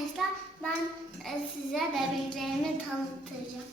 Arkadaşlar ben e, size bebeklerimi tanıtacağım.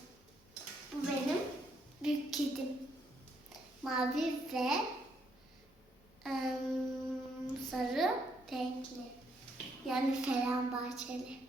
Bu benim büyük kedim. Mavi ve sarı renkli. Yani Fenerbahçeli.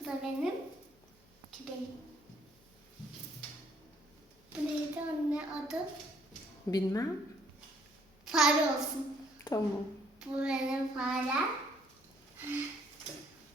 Bu da benim köpeğim. Bu neydi anne adı? Bilmem. Fare olsun. Tamam. Bu benim farem.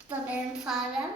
Bu da benim farem.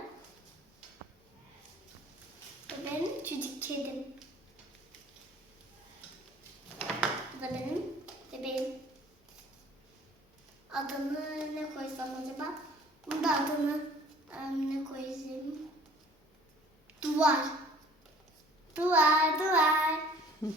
Bu benim çocuk kedim. Bu da benim bebeğim. Adını ne koysam acaba? Bunun da adını em, ne koyayım? Duvar. Duvar, duvar.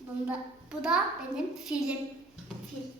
Bunda, bu da benim film. Fil.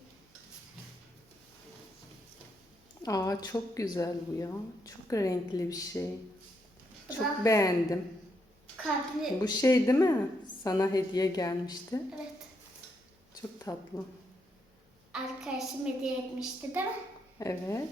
Aa çok güzel bu ya. Çok renkli bir şey. Çok da beğendim. kalpli. Bu şey değil mi? Sana hediye gelmişti. Evet. Çok tatlı. Arkadaşım hediye etmişti değil mi? Evet.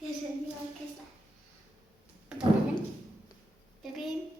Görünüyor arkadaşlar. Bu da benim bebeğim.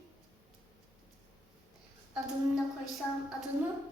Adını ne koysam adını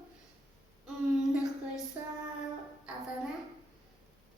koysam adını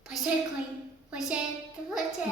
poşet koyayım. Poşet, poşet.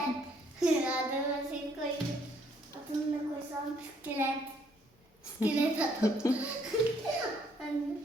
adını poşet koyayım. Adını ne koysam iskelet. İskelet adım.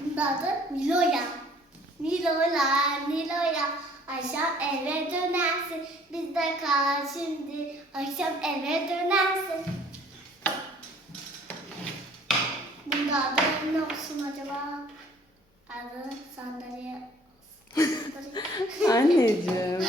Bunun da adı Milo'ya. Milo'la, Milo'ya. Akşam eve dönersin. Biz de kal şimdi. Akşam eve dönersin. Bunda adı ne olsun acaba? Sandalye. Anneciğim.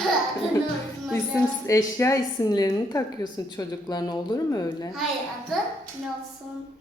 İsim, eşya isimlerini takıyorsun çocuklarına olur mu öyle? Hayır adı ne olsun?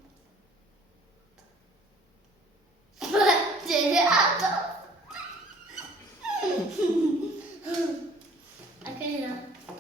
Dedi adı.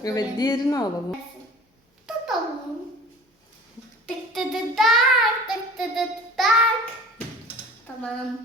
Evet diğerini alalım. Tutalım. Tık tık tık tak, tık tık tık tak. Tamam.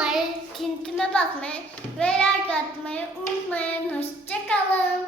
Olmayı, kintime bakmayı ve like atmayı unutmayın. Hoşçakalın.